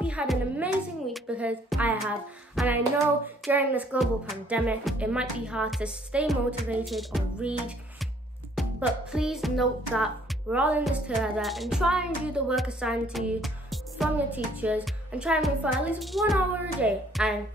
you had an amazing week because I have. And I know during this global pandemic, it might be hard to stay motivated or read. But please note that we're all in this together and try and do the work assigned to you from your teachers and try and read for at least one hour a day. And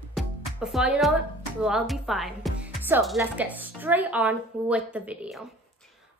before you know it, we'll all be fine. So let's get straight on with the video.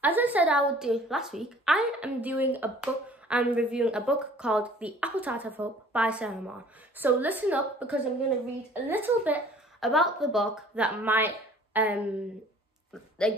As I said I would do last week, I am doing a book, I'm reviewing a book called The Apple Tart of Hope by Sarah Moore. So listen up because I'm going to read a little bit about the book that might um,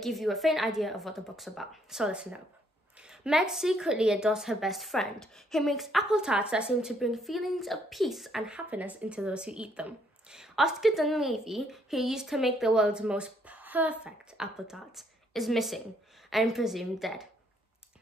give you a faint idea of what the book's about. So listen up. Meg secretly adores her best friend, who makes apple tarts that seem to bring feelings of peace and happiness into those who eat them. Oscar Dunleavy, who used to make the world's most perfect apple tarts, is missing and presumed dead.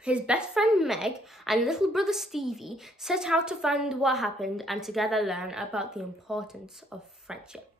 His best friend Meg and little brother Stevie set out to find what happened and together learn about the importance of friendship.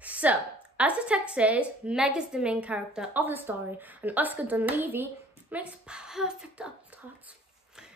So, as the text says, Meg is the main character of the story and Oscar Dunleavy makes perfect apple tarts.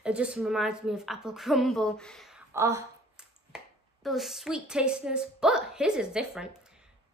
It just reminds me of apple crumble. Oh, those sweet tastiness, but his is different.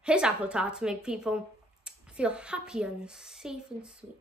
His apple tarts make people feel happy and safe and sweet.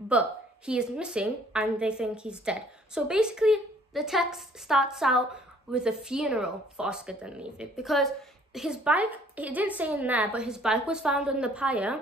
But he is missing and they think he's dead. So basically, the text starts out with a funeral for Oscar Dunleavy because his bike, he didn't say in there, but his bike was found on the pyre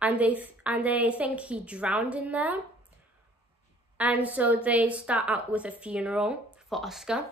and they, and they think he drowned in there. And so they start out with a funeral for Oscar.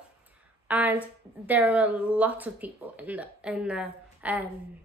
And there are lots of people in the in the um,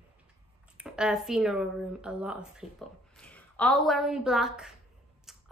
uh, funeral room. A lot of people, all wearing black.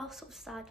Oh, so sad.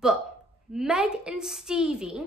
But Meg and Stevie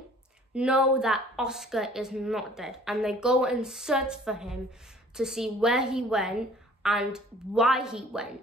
know that Oscar is not dead, and they go and search for him to see where he went and why he went.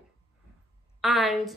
And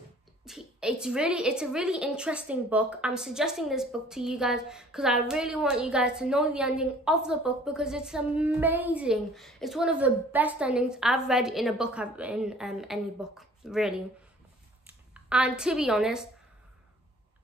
it's really it's a really interesting book i'm suggesting this book to you guys because i really want you guys to know the ending of the book because it's amazing it's one of the best endings i've read in a book in um, any book really and to be honest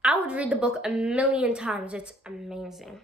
i would read the book a million times. It's amazing.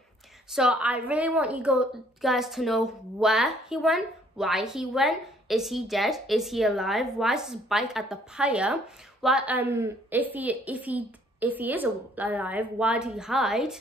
So i really want you go guys to know where he went why he went is he dead is he alive why is his bike at the pyre why um if he if he if he is alive, why did he hide?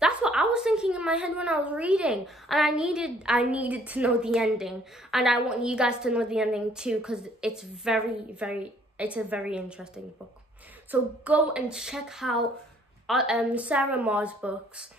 That's what I was thinking in my head when I was reading, and I needed I needed to know the ending, and I want you guys to know the ending too because it's very very it's a very interesting book. So go and check out uh, um Sarah Moore books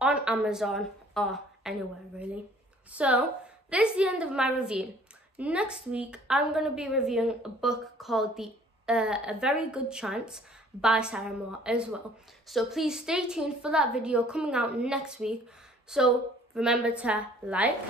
on Amazon or anywhere really. So this is the end of my review. Next week, I'm going to be reviewing a book called The uh, A Very Good Chance by Sarah Moore as well. So please stay tuned for that video coming out next week. So remember to like,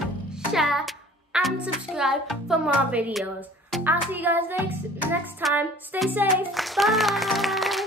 share and subscribe for more videos. I'll see you guys next, next time. Stay safe. Bye.